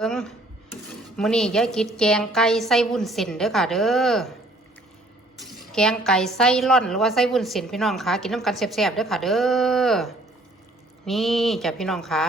เบิ่งมื้อนี้ยายกิดแกงไก่ใส่วุ้นเส้นเด้อค่ะ เด้อ แกงไก่ใส่ร่อนหรือว่าใส่วุ้นเส้นพี่น้องคะกินน้ำกันแซ่บๆเด้อค่ะ เด้อ นี่จ้ะพี่น้องคะ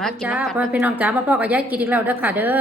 มากินน้ำกันพ่อพี่น้องจ๋ามาพ่อกับยายกินอีกแล้วเด้อค่ะ เด้อ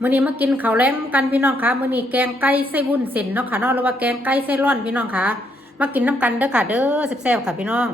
มื้อนี้มากินข้าวแล้งกันพี่น้องคะมื้อนี้แกงไก่ใส่วุ้นเส้นเนาะค่ะเนาะหรือว่าแกงไก่ใส่ร่อนพี่น้องคะมากินน้ำกันเด้อค่ะ เด้อแซ่บๆค่ะพี่น้อง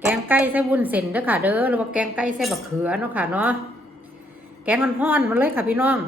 แกงไก่ใส่วุ้นเส้นเด้อค่ะ เด้อหรือว่าแกงไก่ใส่บักเขือเนาะค่ะเนาะ แกงห้อนๆมาเลยค่ะพี่น้อง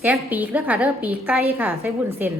แกงปีกเด้อค่ะเด้อปีกไก่ค่ะ ใส่วุ้นเส้น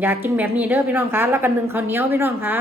อยากกินแบบนี้เด้อพี่น้องคะแล้วกันหนึ่งข้าวเหนียวพี่น้องคะ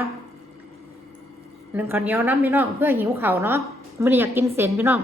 หนึ่งข้าวเหนียวน้ำพี่น้อง เพื่อหิวเข่าเนาะไม่ได้อยากกินเส้นพี่น้อง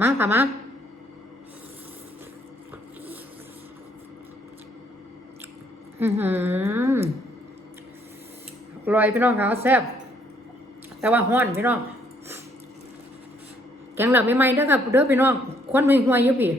มาค่ะมาอือหือร่อยพี่น้องคะแซ่บแต่ว่าห้อนพี่น้อง แกงเหลือไม่ไหมเด้อครับเด้อพี่น้องควันไม่ห่วยอยู่พี่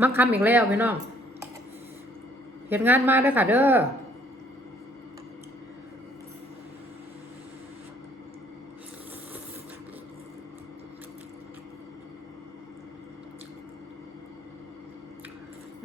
มักคำอีกแล้วพี่น้องเห็นงานมาด้อค่ะเด้อ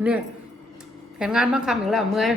เนี่ยเห็นงานมักคำอีกแล้วเมื่อย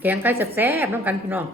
แกงไก่แซ่บๆน้องกันพี่น้อง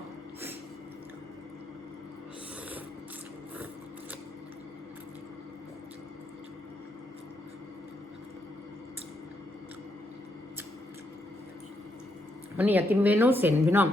วันนี้อยากกินเมนูเส้นพี่น้อง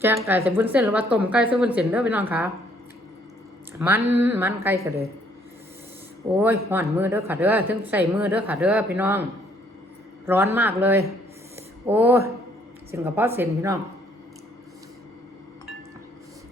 แกงไก่ใส่บุ้นเส้นหรือว่าต้มไก่ใส่บุ้นเส้นเด้อพี่น้องคะมันมันไก่กันเลย โอ้ยห่อนมือเด้อค่ะเด้อถึงใส่มือเด้อค่ะเด้อพี่น้อง ร้อนมากเลย โอ้ยเส้นกระเพาะเส้นพี่น้อง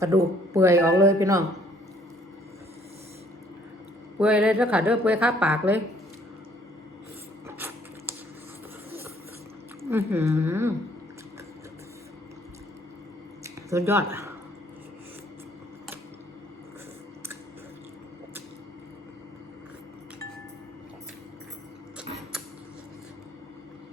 กระดูกเปื่อยออกเลยพี่น้อง เปื่อยเลยเด้อค่ะเด้อเปื่อยข้าปากเลย อือหือสุดยอด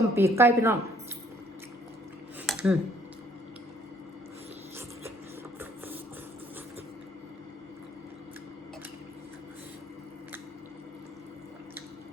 ต้มปีกไก่พี่น้อง อืม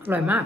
อร่อยมาก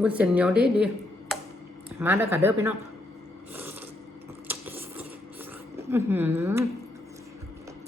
บุญเส้นเหนียวดีดีมาเด้อค่ะเด้อพี่น้องอือหือ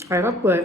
ไข่ก็เปื่อย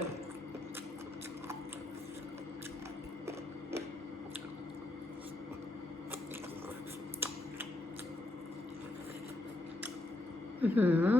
อือหือ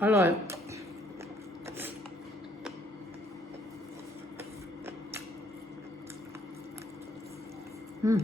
อร่อยอืม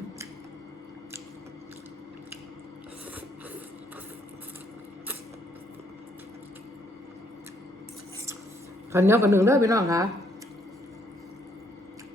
ข้าวเนี้ยกับหนึ่งเด้อพี่น้องคะ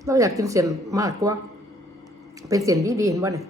เราอยากกินเสียนมากกว่า เป็นเสียนดีดีเห็นบ่เนี่ย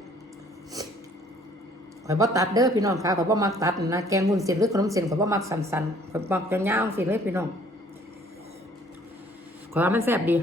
ข่อยบ่ตัดเด้อพี่น้องค่ะข่อยบ่มักตัดนะแกงมุนเส้นหรือขนมเส้นข่อยบ่มักสันๆข่อยมักยาวๆสิเลยพี่น้องข่อยว่ามันแซ่บดี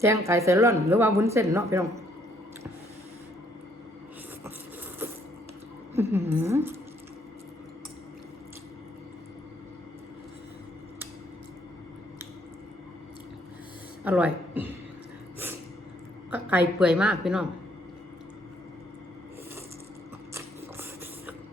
แจ้งไก่เซลอนหรือว่าวุ้นเส้นเนาะพี่น้อง อื้อหือ อร่อย ก็ไก่เปื่อยมากพี่น้อง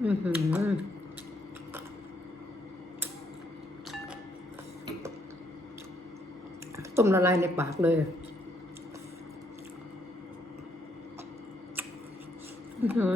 อือหือต้มละลายในปากเลย อือหือ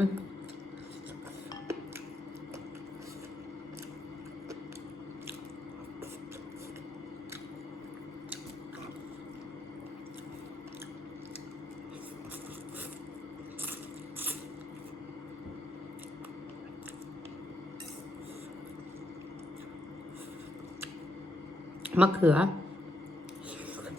มะเขือ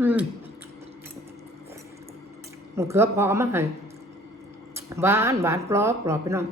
อืมมะเขือพอเอามาให้หวานหวานกรอบกรอบพี่น้อง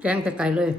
แกงแต่ไก่เลย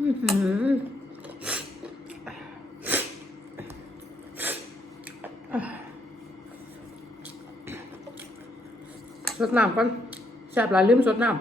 อือหือ สดน้ำก่อนแซ่บหลายลืมสดน้ำ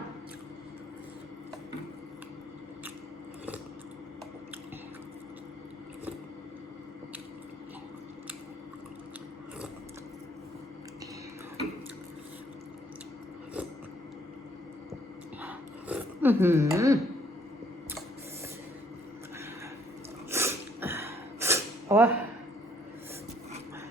อือหือ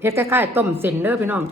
เฮ็ดคล้ายๆต้มเส้นเด้อพี่น้อง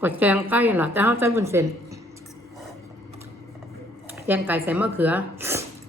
กดแกงไก่ล่ะแต่เขาใส่บุญเส้นแกงไก่ใส่มะเขือ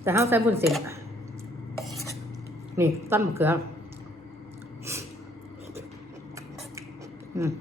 แต่ห้าใส่บุญเส้นนี่ต้นมะเขือ อืม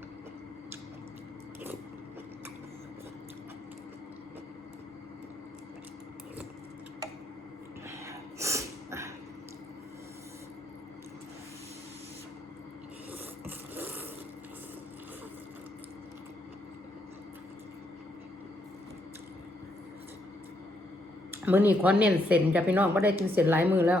มื้อนี้ขอเน้นเส้นจ้ะพี่น้องก็ได้กินเส้นหลายมือแล้ว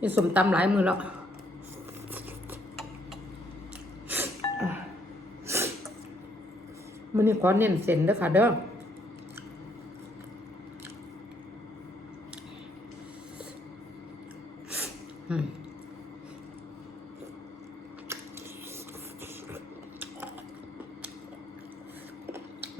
นี่สมตำหลายมือแล้วมื้อนี้ขอเน้นเส้นเด้อค่ะเด้อ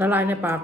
ละลายในปาก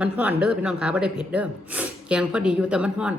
มันห้อนเด้อพี่น้องขาไม่ได้เผ็ดเด้อแกงพอดีอยู่แต่มันห้อน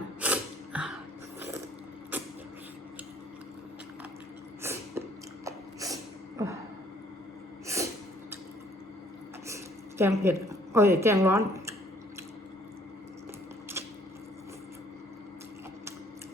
แกงเผ็ดเอ้ยแกงร้อน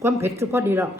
ความเผ็ดคือพอดีแล้ว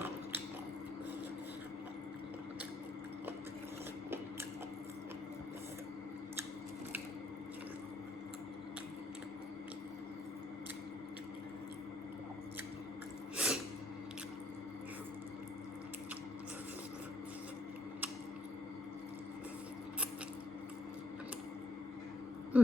เป็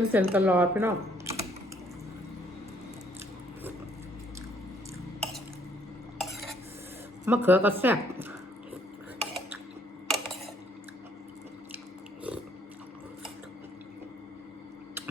นเส้นตลอดพี่น้องมะเขือก็แซ่บ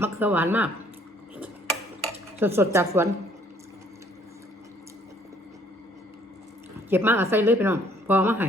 มะเขือหวานมาก สดๆจากสวน ก็บมาเอาใส่เลยพี่น้อง พอมาให้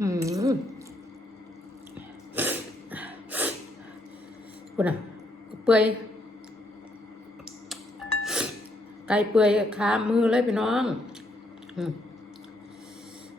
หือคุณอะเปื่อย ก่เปื่อยคามือเลยพี่น้อง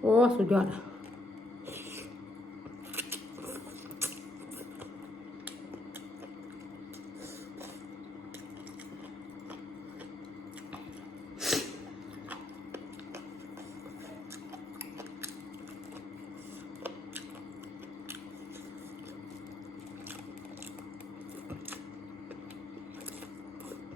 โอ้ สุดยอด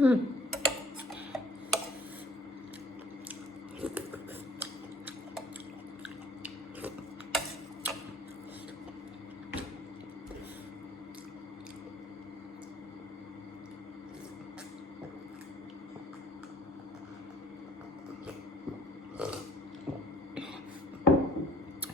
อืม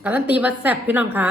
การันตีว่าแซ่บพี่น้องคะ